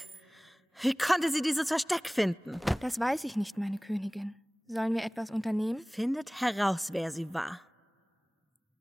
Wie konnte sie dieses Versteck finden? Das weiß ich nicht, meine Königin. Sollen wir etwas unternehmen? Findet heraus, wer sie war.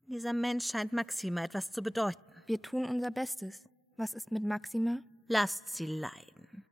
Dieser Mensch scheint Maxima etwas zu bedeuten. Wir tun unser Bestes. Was ist mit Maxima? Lasst sie leiden.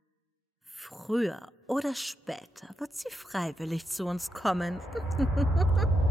Früher oder später wird sie freiwillig zu uns kommen.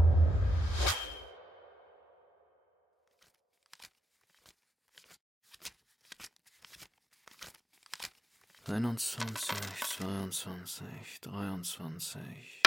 21, 22, 23.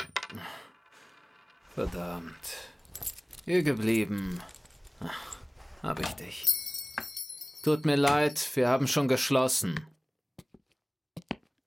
Verdammt. Hier geblieben. Ach, hab ich dich. Tut mir leid, wir haben schon geschlossen.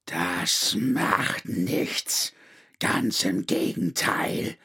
Das macht nichts. Ganz im Gegenteil.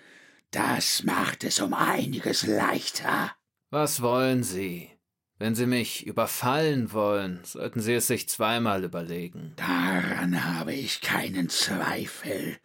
Das macht es um einiges leichter. Was wollen Sie? Wenn Sie mich überfallen wollen, sollten Sie es sich zweimal überlegen. Daran habe ich keinen Zweifel.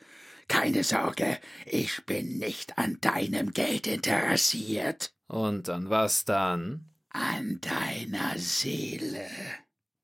Keine Sorge, ich bin nicht an deinem Geld interessiert. Und an was dann? An deiner Seele.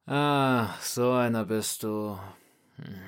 Ah, so einer bist du. Hm.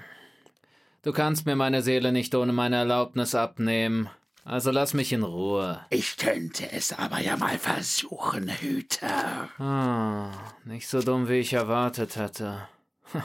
Du kannst mir meine Seele nicht ohne meine Erlaubnis abnehmen. Also lass mich in Ruhe. Ich könnte es aber ja mal versuchen, Hüter. Ah, nicht so dumm, wie ich erwartet hatte.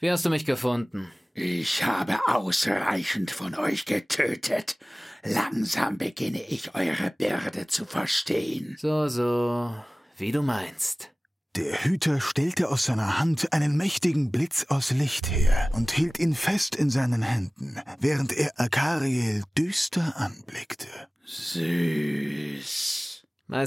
Wie hast du mich gefunden? Ich habe ausreichend von euch getötet. Langsam beginne ich eure Bürde zu verstehen. So, so, wie du meinst. Der Hüter stellte aus seiner Hand einen mächtigen Blitz aus Licht her und hielt ihn fest in seinen Händen, während er Akariel düster anblickte. Süß. Mal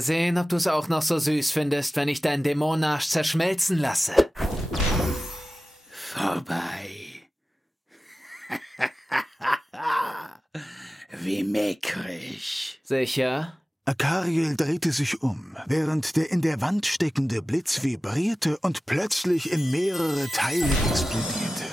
sehen, ob du es auch noch so süß findest, wenn ich deinen Dämonarsch zerschmelzen lasse. Vorbei. Wie mickrig. Sicher? Akariel drehte sich um, während der in der Wand steckende Blitz vibrierte und plötzlich in mehrere Teile explodierte.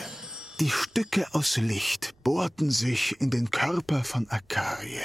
Die Stücke aus Licht bohrten sich in den Körper von Akariel.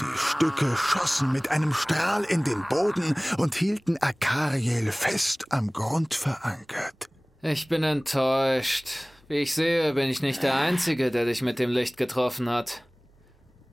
Die Stücke schossen mit einem Strahl in den Boden und hielten Akariel fest am Grund verankert. Ich bin enttäuscht. Wie ich sehe, bin ich nicht der Einzige, der dich mit dem Licht getroffen hat.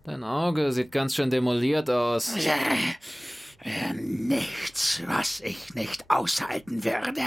Dein Auge sieht ganz schön demoliert aus. Äh, Nichts, was ich nicht aushalten würde.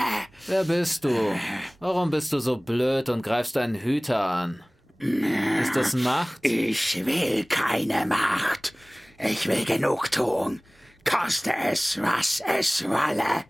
Wer bist du? Warum bist du so blöd und greifst einen Hüter an? Ist das Macht? Ich will keine Macht. Ich will Genugtuung. Koste es, was es wolle.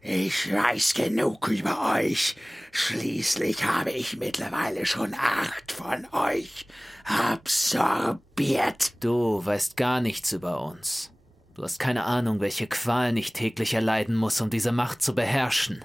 Ich weiß genug über euch. Schließlich habe ich mittlerweile schon acht von euch absorbiert. Du weißt gar nichts über uns. Du hast keine Ahnung, welche Qualen ich täglich erleiden muss, um diese Macht zu beherrschen.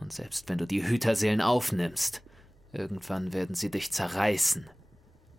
Und selbst wenn du die Hüterseelen aufnimmst, irgendwann werden sie dich zerreißen.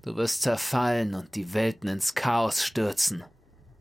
Du wirst zerfallen und die Welten ins Chaos stürzen.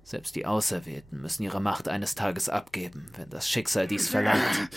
Selbst die Auserwählten müssen ihre Macht eines Tages abgeben, wenn das Schicksal dies verlangt.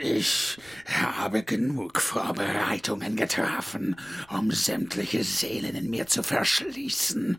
Ich habe genug Vorbereitungen getroffen, um sämtliche Seelen in mir zu verschließen.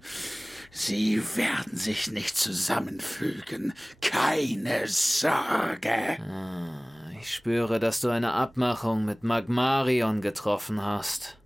Sie werden sich nicht zusammenfügen. Keine Sorge. Ah, ich spüre, dass du eine Abmachung mit Magmarion getroffen hast.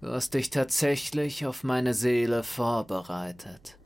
Du hast dich tatsächlich auf meine Seele vorbereitet.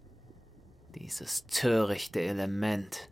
Dieses törichte Element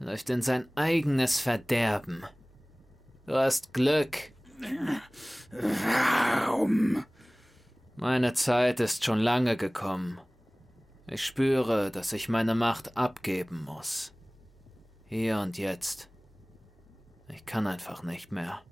läuft in sein eigenes Verderben. Du hast Glück. Warum? Meine Zeit ist schon lange gekommen. Ich spüre, dass ich meine Macht abgeben muss. Hier und jetzt. Ich kann einfach nicht mehr.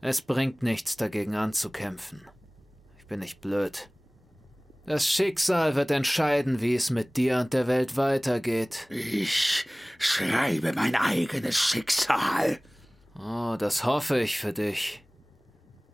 Es bringt nichts dagegen anzukämpfen. Ich bin nicht blöd. Das Schicksal wird entscheiden, wie es mit dir und der Welt weitergeht. Ich schreibe mein eigenes Schicksal. Oh, das hoffe ich für dich.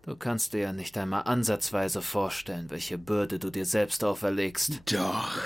Du kannst dir ja nicht einmal ansatzweise vorstellen, welche Bürde du dir selbst auferlegst. Doch,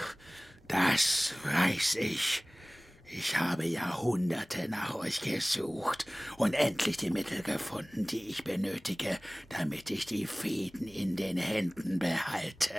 das weiß ich. Ich habe Jahrhunderte nach euch gesucht und endlich die Mittel gefunden, die ich benötige, damit ich die Fäden in den Händen behalte.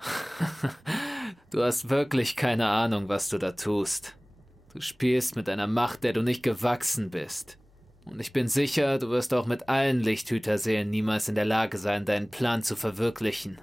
du hast wirklich keine Ahnung, was du da tust. Du spielst mit einer Macht, der du nicht gewachsen bist. Und ich bin sicher, du wirst auch mit allen Lichthüterseelen niemals in der Lage sein, deinen Plan zu verwirklichen.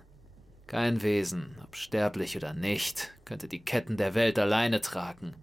Kein Wesen, ob sterblich oder nicht, könnte die Ketten der Welt alleine tragen.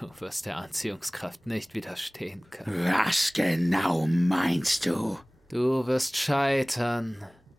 Du wirst der Anziehungskraft nicht widerstehen können. Was genau meinst du? Du wirst scheitern.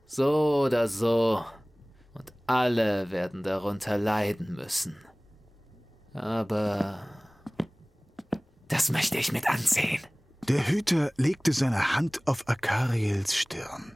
So oder so. Und alle werden darunter leiden müssen. Aber das möchte ich mit ansehen. Der Hüter legte seine Hand auf Akariels Stirn.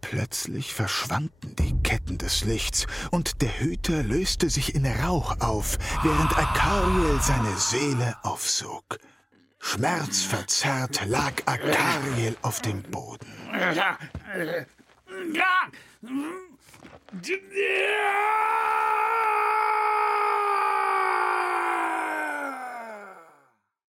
Plötzlich verschwanden die Ketten des Lichts und der Hüter löste sich in Rauch auf, während Akariel seine Seele aufsog. Schmerzverzerrt lag Akariel auf dem Boden.